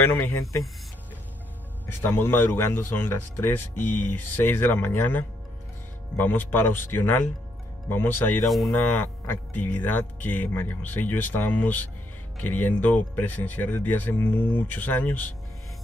Bueno, mi gente, estamos madrugando, son las 3 y 6 de la mañana. Vamos para Ostional. Vamos a ir a una actividad que María José y yo estábamos queriendo presenciar desde hace muchos años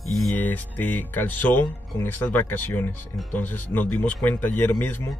y este calzó con estas vacaciones. Entonces nos dimos cuenta ayer mismo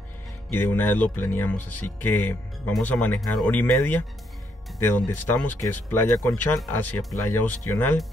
y de una vez lo planeamos. Así que vamos a manejar hora y media de donde estamos, que es Playa Conchal, hacia Playa Ostional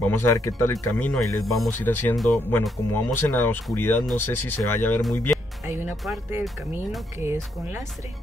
Vamos a ver qué tal el camino, ahí les vamos a ir haciendo, bueno, como vamos en la oscuridad, no sé si se vaya a ver muy bien. Hay una parte del camino que es con lastre.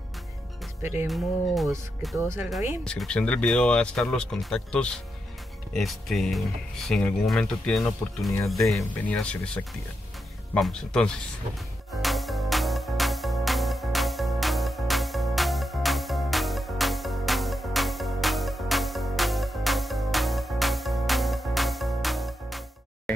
Esperemos que todo salga bien. En la descripción del video va a estar los contactos. Este, si en algún momento tienen oportunidad de venir a hacer esa actividad. Vamos, entonces.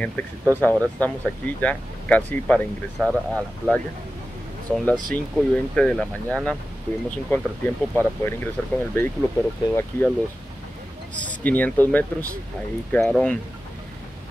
Gente exitosa, ahora estamos aquí ya casi para ingresar a la playa. Son las 5 y 20 de la mañana. Tuvimos un contratiempo para poder ingresar con el vehículo, pero quedó aquí a los 500 metros. Ahí quedaron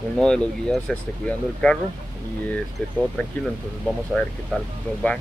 uno de los guías este, cuidando el carro y este, todo tranquilo. Entonces vamos a ver qué tal nos va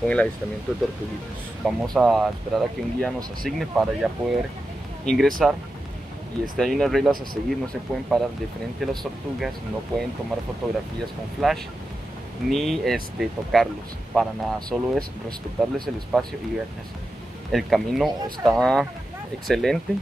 con el avistamiento de tortuguitas. Vamos a esperar a que un guía nos asigne para ya poder ingresar y este, hay unas reglas a seguir, no se pueden parar de frente a las tortugas, no pueden tomar fotografías con flash ni este, tocarlos, para nada, solo es respetarles el espacio y verlas. El camino está excelente,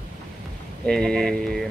eh,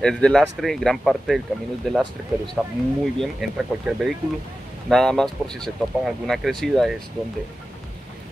es de lastre, gran parte del camino es de lastre, pero está muy bien, entra cualquier vehículo, nada más por si se topan alguna crecida es donde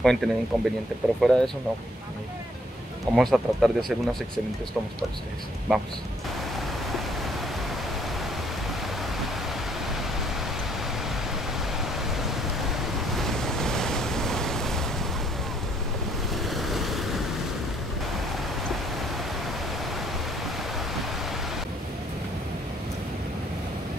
pueden tener inconveniente, pero fuera de eso no. Vamos a tratar de hacer unas excelentes tomas para ustedes. Vamos.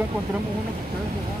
Encontramos una que ustedes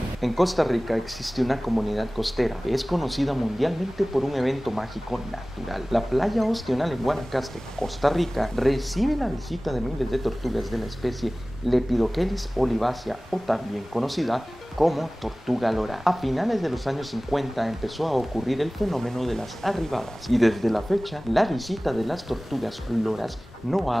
En Costa Rica existe una comunidad costera que es conocida mundialmente por un evento mágico natural. La playa Ostional en Guanacaste, Costa Rica, recibe la visita de miles de tortugas de la especie Lepidochelis olivácea o también conocida como tortuga lora. A finales de los años 50 empezó a ocurrir el fenómeno de las arribadas y desde la fecha la visita de las tortugas loras no ha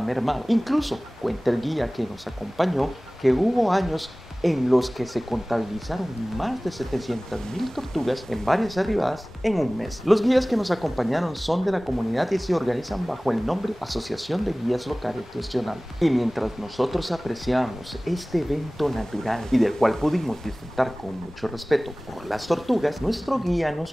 mermado. Incluso cuenta el guía que nos acompañó que hubo años en los que se contabilizaron más de 700.000 tortugas en varias arribadas en un mes. Los guías que nos acompañaron son de la comunidad y se organizan bajo el nombre Asociación de Guías Locales Gestional. Y mientras nosotros apreciamos este evento natural y del cual pudimos disfrutar con mucho respeto por las tortugas, nuestro guía nos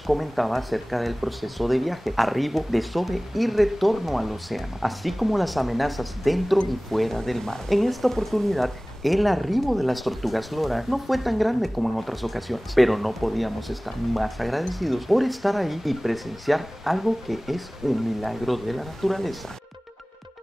comentaba acerca del proceso de viaje, arribo, desove y retorno al océano, así como las amenazas dentro y fuera del mar. En esta oportunidad el arribo de las tortugas lora no fue tan grande como en otras ocasiones, pero no podíamos estar más agradecidos por estar ahí y presenciar algo que es un milagro de la naturaleza.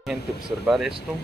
Gente, observar esto,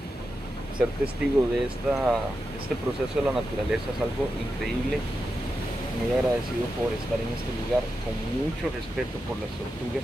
ser testigo de esta, este proceso de la naturaleza es algo increíble. Muy agradecido por estar en este lugar con mucho respeto por las tortugas,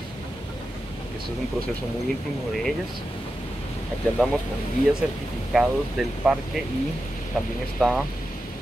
esto es un proceso muy íntimo de ellas. Aquí andamos con guías certificados del parque y también está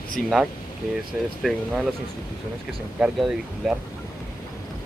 SINAC, que es este, una de las instituciones que se encarga de vigilar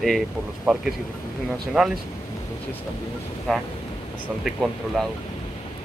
eh, por los parques y refugios nacionales. Entonces también está bastante controlado.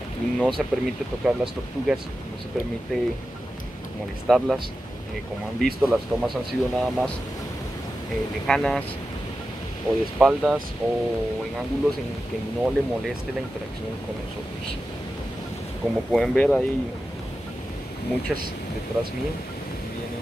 Aquí no se permite tocar las tortugas, no se permite molestarlas. Eh, como han visto, las tomas han sido nada más eh, lejanas o de espaldas o en ángulos en que no le moleste la interacción con nosotros. Como pueden ver ahí muchas detrás mío, viene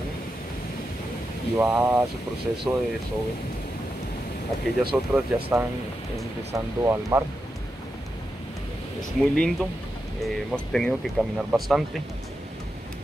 y va a su proceso de desove. Aquellas otras ya están empezando al mar. Es muy lindo, eh, hemos tenido que caminar bastante.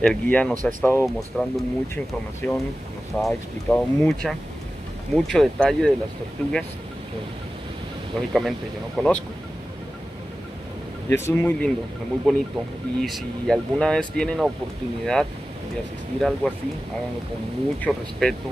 El guía nos ha estado mostrando mucha información, nos ha explicado mucha, mucho detalle de las tortugas, que lógicamente yo no conozco. Y esto es muy lindo, es muy bonito. Y si alguna vez tienen la oportunidad de asistir a algo así, háganlo con mucho respeto.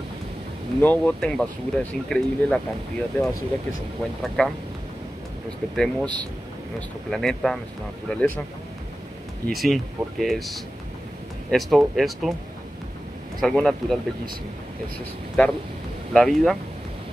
No boten basura, es increíble la cantidad de basura que se encuentra acá. Respetemos nuestro planeta, nuestra naturaleza. Y sí, porque es esto, esto es algo natural bellísimo. Es, dar la vida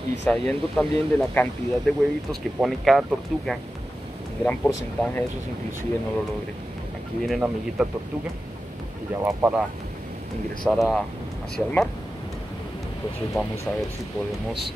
y sabiendo también de la cantidad de huevitos que pone cada tortuga, gran porcentaje de esos inclusive no lo logré. Aquí viene una amiguita tortuga que ya va para ingresar hacia el mar. Entonces vamos a ver si podemos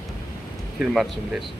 filmar su ingreso.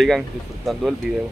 Sigan disfrutando del video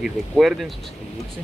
y recuerden suscribirse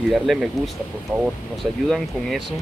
y darle me gusta, por favor. Nos ayudan con eso.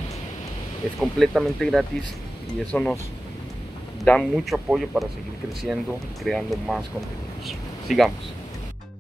Es completamente gratis y eso nos da mucho apoyo para seguir creciendo y creando más contenidos. Sigamos.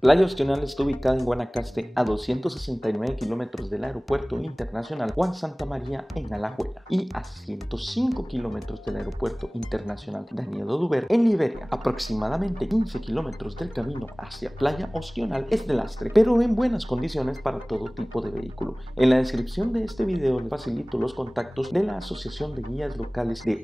Playa Ostional está ubicada en Guanacaste a 269 kilómetros del aeropuerto internacional Juan Santa María en Alajuela y a 105 kilómetros del aeropuerto internacional Daniel Oduber en Liberia. Aproximadamente 15 kilómetros del camino hacia Playa Ostional es de lastre, pero en buenas condiciones para todo tipo de vehículo. En la descripción de este video les facilito los contactos de la Asociación de Guías Locales de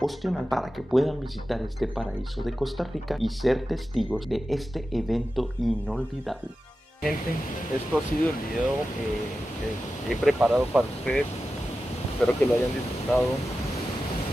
Ostional para que puedan visitar este paraíso de Costa Rica y ser testigos de este evento inolvidable. Gente, esto ha sido el video que he preparado para ustedes. Espero que lo hayan disfrutado.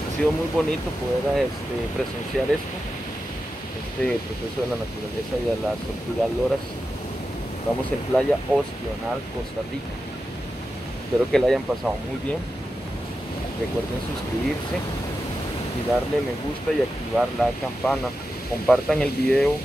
Ha sido muy bonito poder este, presenciar esto, este proceso de la naturaleza y de las tortugas loras. Estamos en Playa Ostional, Costa Rica. Espero que la hayan pasado muy bien. Recuerden suscribirse y darle me gusta y activar la campana. Compartan el video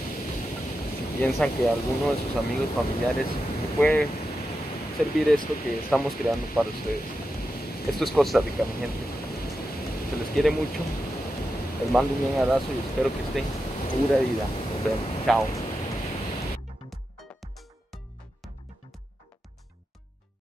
piensan que alguno de sus amigos, familiares puede servir esto que estamos creando para ustedes. Esto es Costa Rica, mi gente. Se les quiere mucho. Les mando un gran abrazo y espero que estén pura vida. Nos vemos. Chao.